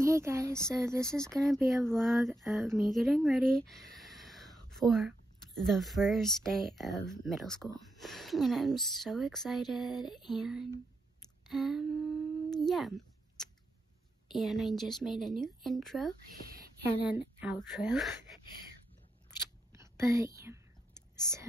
Hey guys, so this is gonna be a vlog of me getting ready for the first day of middle school. And I'm so excited and um yeah. And I just made a new intro and an outro. but yeah. So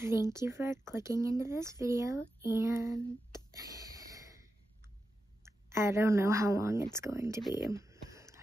thank you for clicking into this video and I don't know how long it's going to be.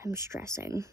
I'm stressing.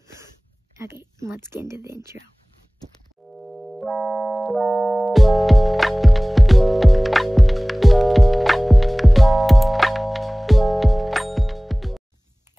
Okay, let's get into the intro.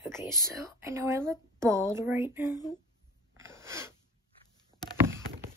Okay, so I know I look bald right now,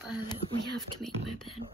but we have to make my bed.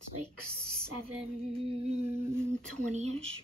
It's like 7.20ish.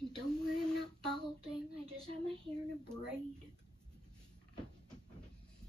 And don't worry, I'm not balding. I just have my hair in a braid.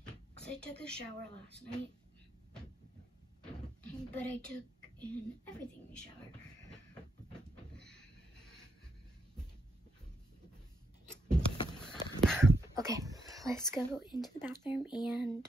Because I took a shower last night. But I took in everything shower. Okay, let's go into the bathroom and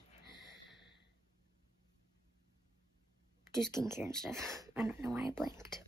do skincare and stuff. I don't know why I blinked.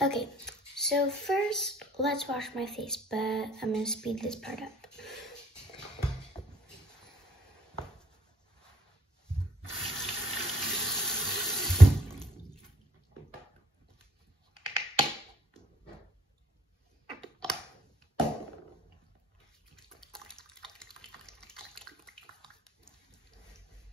Okay, so first, let's wash my face, but I'm gonna speed this part up.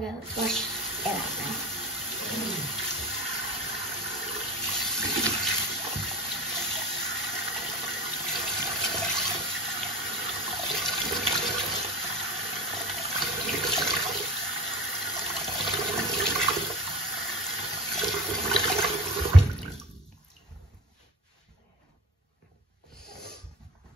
Okay, let's wash it out now.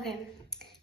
Okay,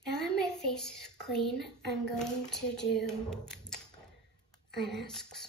now that my face is clean, I'm going to do eye masks.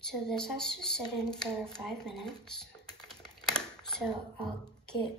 So this has to sit in for five minutes. So I'll get,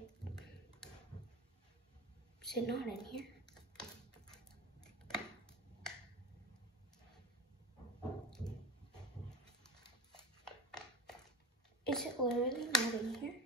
is it not in here? Is it literally not in here?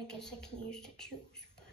I guess I can use the. But...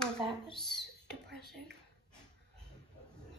Well, that was depressing.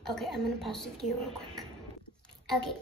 Okay, I'm gonna pause the video real quick. Okay,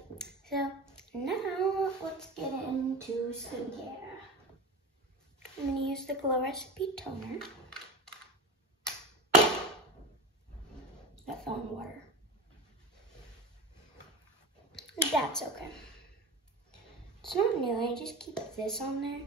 so now let's get into skincare. I'm gonna use the Glow Recipe Toner. That fell in water. That's okay. It's not new, I just keep this on there.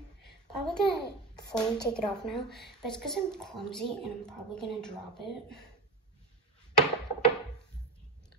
Probably gonna fully take it off now, but it's because I'm clumsy and I'm probably gonna drop it.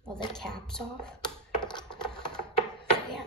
Well, the cap's off. Yeah.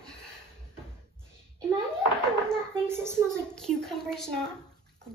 Am I the only one that thinks it smells like cucumbers, not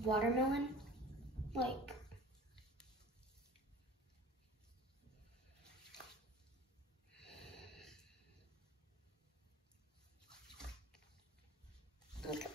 watermelon? Like, okay.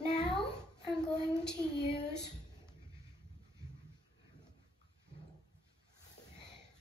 Now I'm going to use,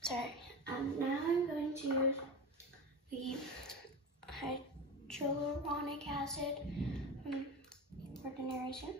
sorry, um, now I'm going to use the hyaluronic acid um, from Ordinary Sin.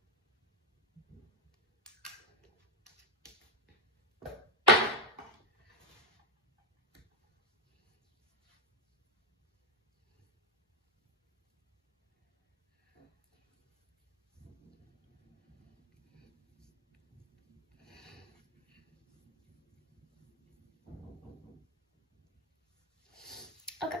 Okay.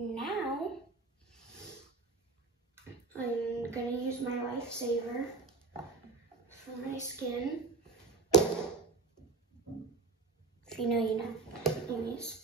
Now I'm gonna use my lifesaver for my skin. If you know, you know. Anyways.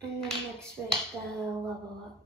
And then next with the level up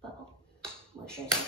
bubble moisturizer.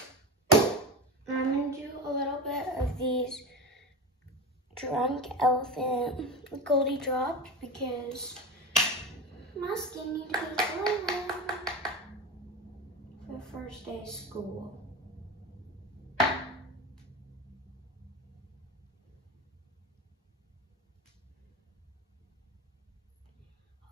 I'm gonna do a little bit of these drunk elephant Goldi drops because my skin needs to be glowing for first day of school.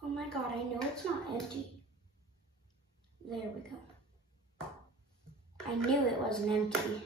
Oh my god, I know it's not empty. There we go. I knew it wasn't empty.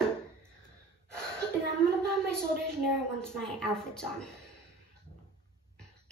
And I'm gonna put my Sol de Janeiro once my outfit's on.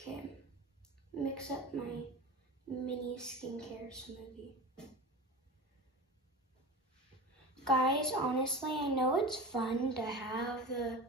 Okay, mix up my mini skincare smoothie. Guys, honestly, I know it's fun to have the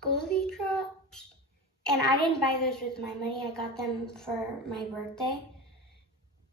Goldi drops. And I didn't buy those with my money. I got them for my birthday.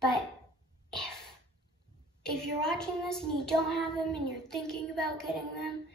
But if if you're watching this and you don't have them and you're thinking about getting them,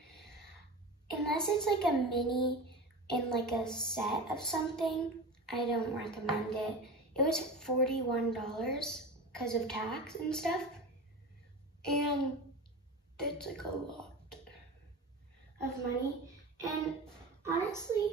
unless it's like a mini in like a set of something, I don't recommend it. It was $41 because of tax and stuff. And that's like a lot of money. And honestly,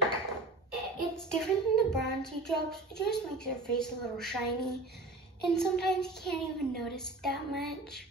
it's different than the Bronzi drops. It just makes your face a little shiny. And sometimes you can't even notice it that much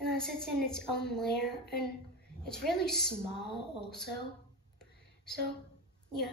unless it's in its own layer. And it's really small also. So, yeah.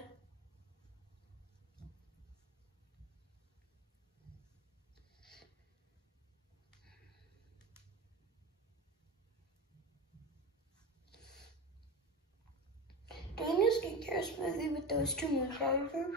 Doing a skincare smoothie with those two moisturizers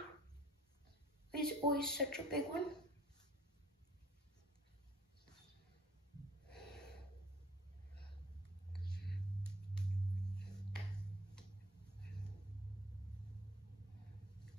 is always such a big one.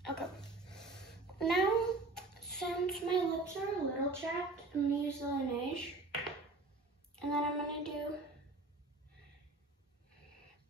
Okay. Now, since my lips are a little chapped, I'm gonna use the Laneige. And then I'm gonna do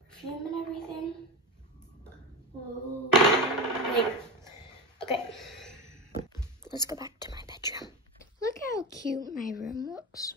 perfume and everything later. Okay, let's go back to my bedroom. Look how cute my room looks.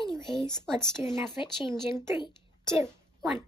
Anyways, let's do an outfit change in three, two, one.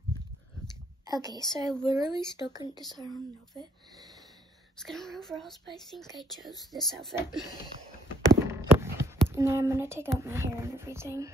Okay, so I literally still couldn't decide on an outfit. I was gonna wear overalls, but I think I chose this outfit. And then I'm gonna take out my hair and everything.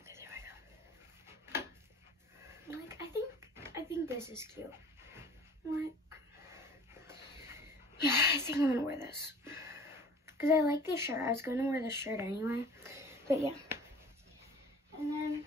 Okay, there we go. Like, I think, I think this is cute. Like, yeah, I think I'm gonna wear this. Because I like this shirt. I was gonna wear this shirt anyway. But yeah. And then,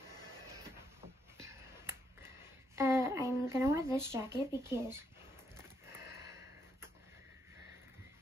uh, I'm gonna wear this jacket because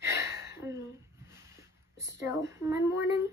um, still my morning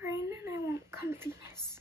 brain and I want comfiness.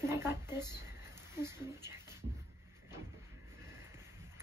And I got this, this new jacket.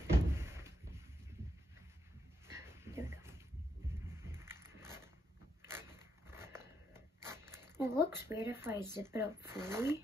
There we go. It looks weird if I zip it up fully,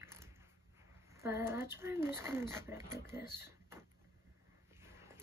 but that's why I'm just gonna zip it up like this.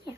Yeah.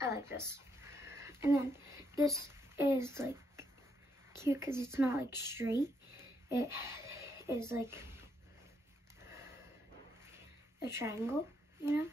I like this. And then this is like cute because it's not like straight. It is like a triangle, you know?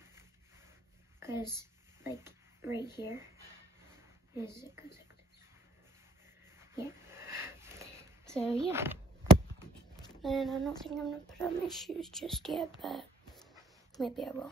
Because like right here is it goes like this. Yeah. So yeah. And I don't think I'm gonna put on my shoes just yet, but maybe I will.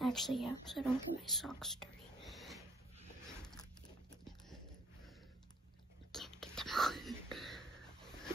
Actually, yeah, so I don't get my socks dirty. Can't get them on.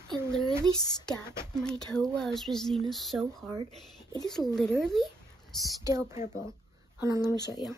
I literally stabbed my toe while I was with Zena so hard. It is literally still purple. Hold on, let me show you.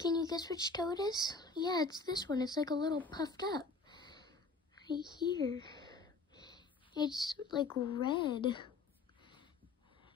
Can you guess which toe it is? Yeah, it's this one. It's like a little puffed up. Right here. It's like red.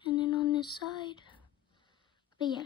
And then on this side. But yeah,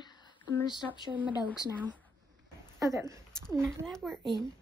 I'm gonna stop showing my dogs now. Okay, now that we're in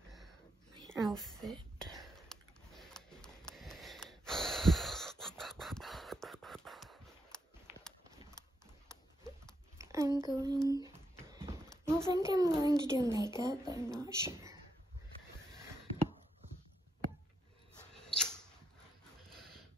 my outfit, I'm going, I think I'm going to do makeup, but I'm not sure.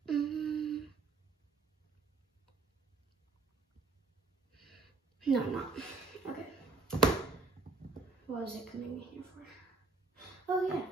Mm. No, I'm not. Okay. What was it coming in here for? Oh, yeah.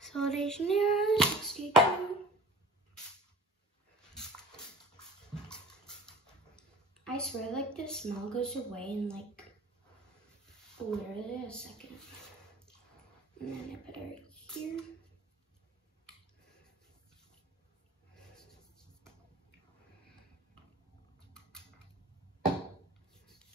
Sol de Janeiro, 62. I swear, like, the smell goes away in, like, literally a second. And then I put it right here.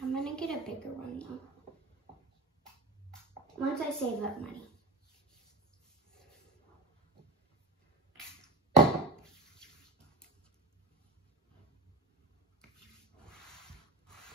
I'm gonna get a bigger one though. Once I save up money.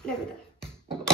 There we go.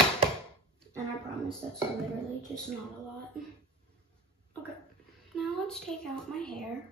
And I promise that's literally just not a lot. Okay, now let's take out my hair.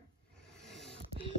And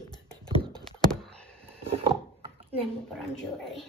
then we'll put on jewelry.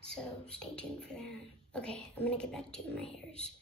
So stay tuned for that. Okay, I'm gonna get back to my hair's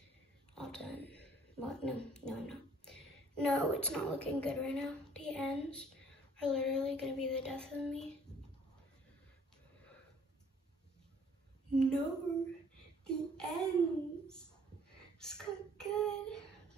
all done. Well, no, no, I'm not. No, it's not looking good right now. The ends are literally gonna be the death of me. No, the ends. It's good,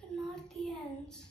but not the ends.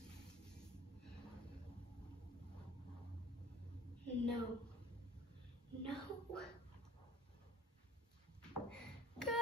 No. No. Guys.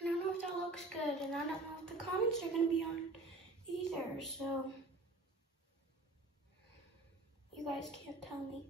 I don't know if that looks good, and I don't know if the comments are going to be on either, so you guys can't tell me.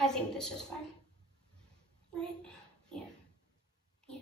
I think this is fine. Right? Yeah. Yeah.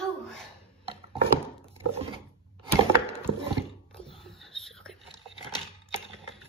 Oh. Okay.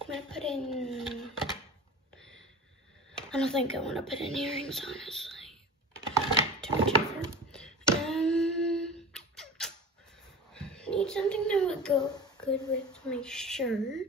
I'm gonna put in. I don't think I want to put in earrings, honestly. Too much effort. Um, need something that would go good with my shirt.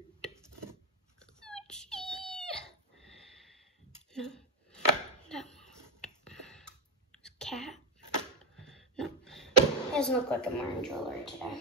No, that one. It's cat. No, it doesn't look like I'm wearing jewelry today.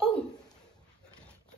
Oh,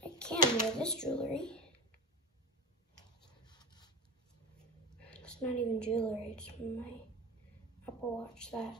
I can wear this jewelry. It's not even jewelry, it's my Apple Watch that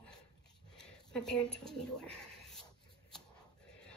my parents want me to wear.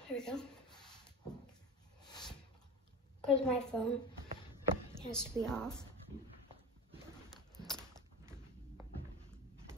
There we go. Because my phone has to be off.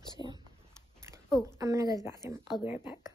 So yeah. Oh, I'm gonna go to the bathroom. I'll be right back.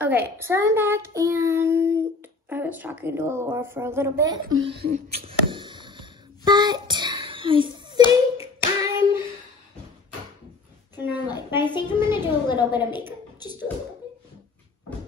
Okay, so I'm back and I was talking to Alora for a little bit. but I think I'm turn light. But I think I'm gonna do a little bit of makeup. Just a little bit.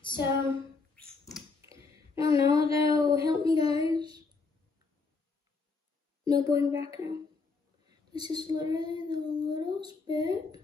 So I don't know though. Help me guys. No going back now. This is literally the littlest bit.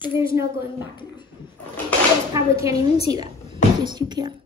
There's no going back now. You probably can't even see that. Yes, you can.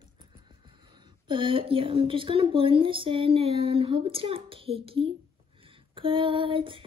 But yeah, I'm just gonna blend this in and hope it's not cakey. Cause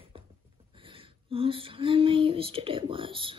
last time I used it, it was.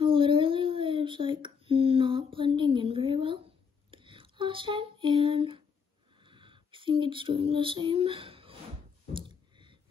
I literally was like not blending in very well last time and think it's doing the same.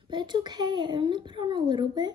But it's okay, I only put on a little bit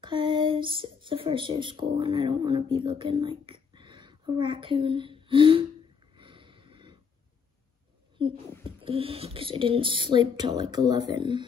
because it's the first day of school and I don't want to be looking like a raccoon. Because I didn't sleep till like 11.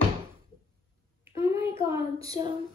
Oh my god, so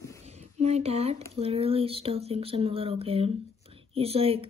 my dad literally still thinks I'm a little kid. He's like,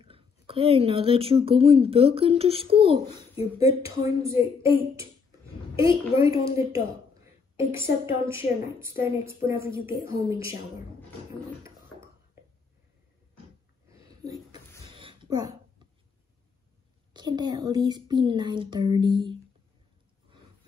okay, now that you're going back into school, your bedtime's at 8. 8 right on the dot. Except on cheer nights. Then it's whenever you get home and shower. I'm like, oh god. Oh like, bruh. Can they at least be 9.30?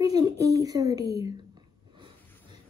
Or even 8.30?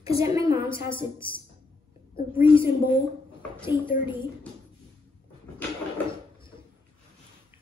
Because at my mom's house, it's reasonable. It's 8.30.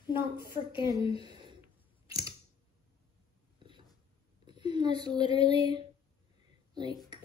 Not freaking... That's literally like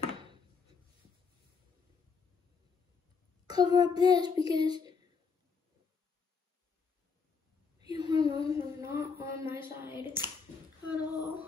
cover up this because your hormones are not on my side at all.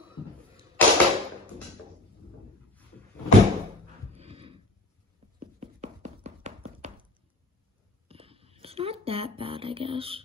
It's not that bad, I guess.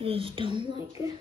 I just don't like it.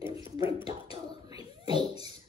There's red dots all over my face.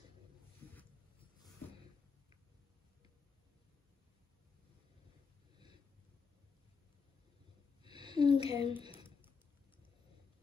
Okay.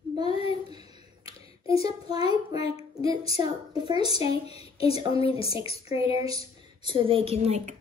But they supply break so the first day is only the sixth graders, so they can like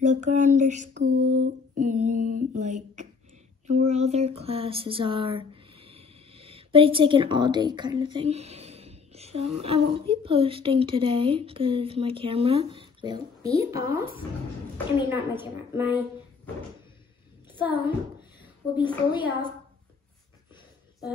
look around their school, like know where all their classes are. But it's like an all day kind of thing. So I won't be posting today because my camera will be off. I mean, not my camera, my phone will be fully off, but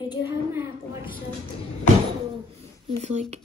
I do have my Apple Watch, so, it's like,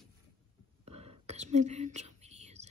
because my parents want me to use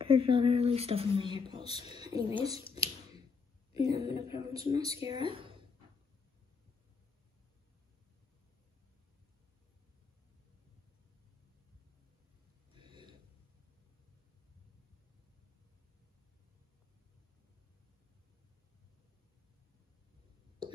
it. There's literally stuff in my eyebrows. Anyways, now I'm gonna put on some mascara.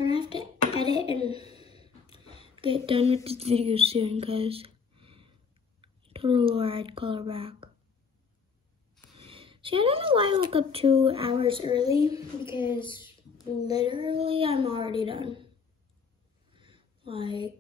I'm gonna have to edit and get done with this video soon because I told Laura I'd call her back. See, I don't know why I woke up two hours early because literally I'm already done. Like,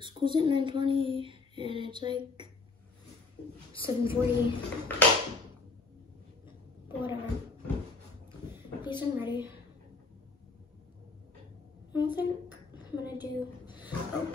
school's at 9.20 and it's like 7.40. Whatever. At least I'm ready. I don't think I'm gonna do, oh.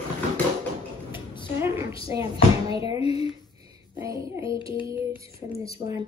So I don't actually have highlighter, but I, I do use from this one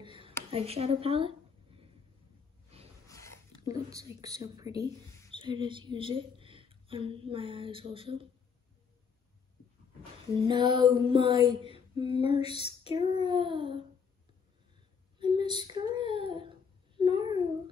eyeshadow palette. Looks like so pretty, so I just use it on my eyes also. No, my mascara. My mascara. No.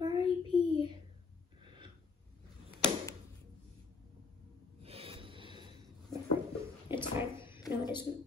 R.I.P. It's fine. No, it isn't.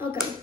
Okay.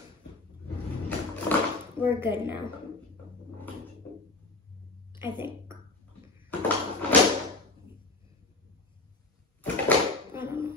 We're good now. I think. I don't know.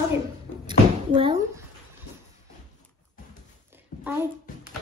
Okay. Well, I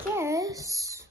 guess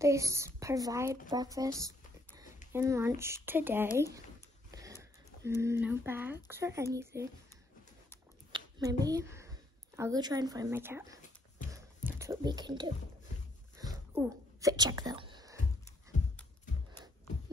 they s- provide breakfast and lunch today. No bags or anything. Maybe I'll go try and find my cat. That's what we can do. Ooh, fit check though.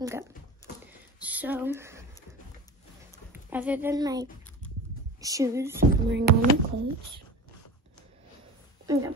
Okay. So, other than my shoes, I'm wearing all my clothes. Okay.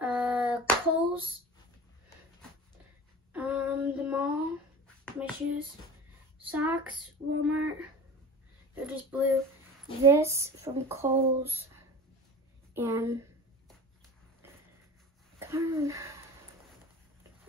Uh, Kohl's, um, the mall, my shoes, socks, Walmart, they're just blue. This from Kohl's, and come on,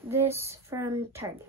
this from Target.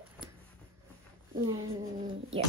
And yeah.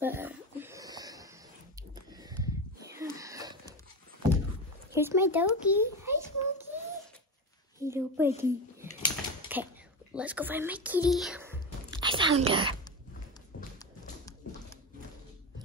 But yeah. Here's my doggy. Hello, buddy. Okay, let's go find my kitty. I found her.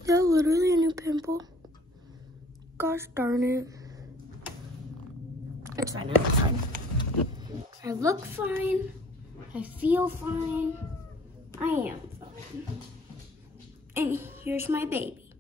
Yeah, literally a new pimple. Gosh darn it. It's fine, I look fine. I look fine. I feel fine. I am fine. And here's my baby.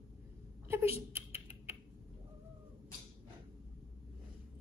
Peppers.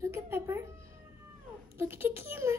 Look at Pepper. Look at the camera.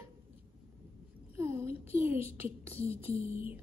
Oh, there's the kitty.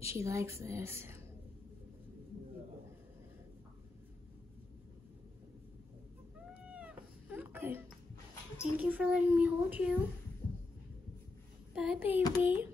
She likes this. Okay. Thank you for letting me hold you. Bye, baby.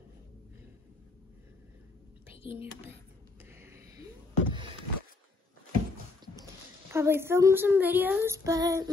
Probably film some videos, but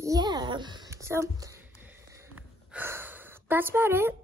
yeah. So that's about it.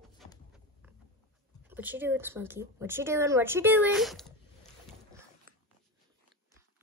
What you doing, Spunky? What you doing? What you doing?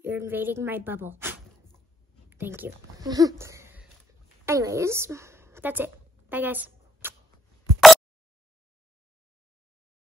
You're invading my bubble. Thank you. Anyways, that's it. Bye, guys.